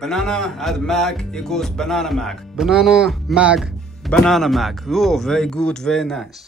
Banana add Mac equals banana Mac. Banana Mac. Banana Mac. Oh, very good, very nice.